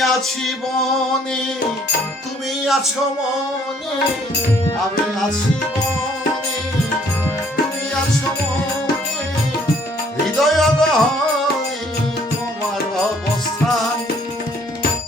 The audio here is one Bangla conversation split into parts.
আছি মনে, তুমি আছো মনে, আমি আছি মনে, তুমি আছো মনে, হৃদয় গহনে তোমার অবস্থান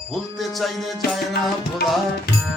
ভুলতে চাইলে যায় না ভোলা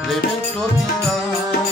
প্রেমের প্রতিদান।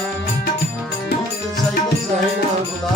ভুলতে চাইলে যায় না ভোলা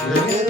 প্রেমের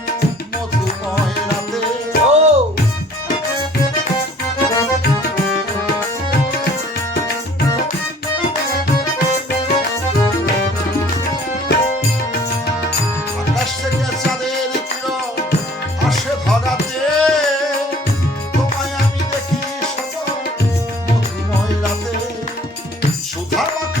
How about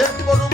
দেখবো